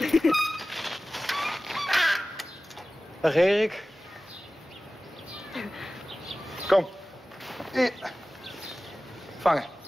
Dag Erik. Kom. Vangen.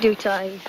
Doe thuis.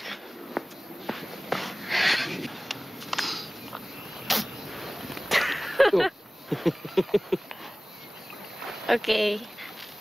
Oké,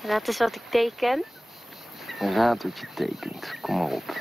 laat eens wat ik teken. Raad wat je tekent. Kom maar op.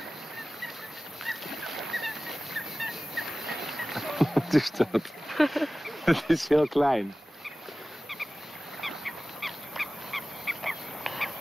Wat is dat? Het is heel klein.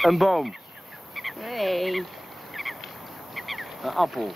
Een boom. Nee, Een appel.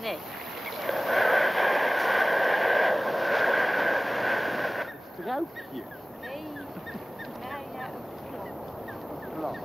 nee. Een struikje. Nee. Ja, ja, Plant.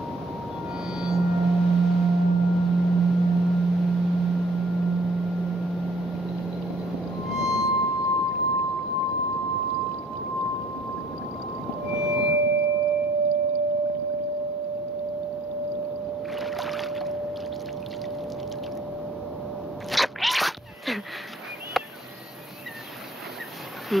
hm.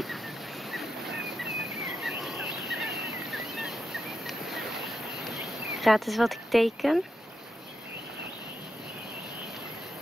Raad eens wat ik teken.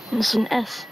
Dat is een S.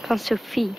Van Sophie.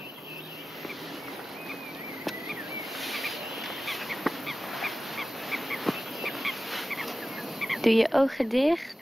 Doe je ogen dicht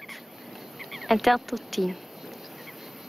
en tel tot tien.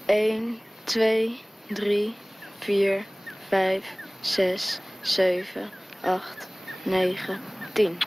1, 2, 3, 4, 5, 6, 7, 8, 9, 10.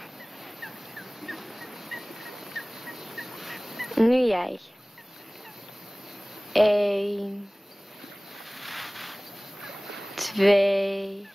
Nu jij. 1, 2,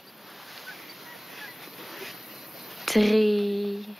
3,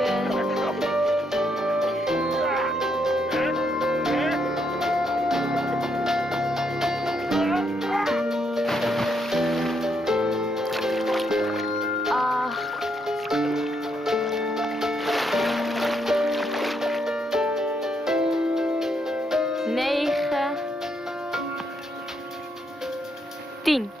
15.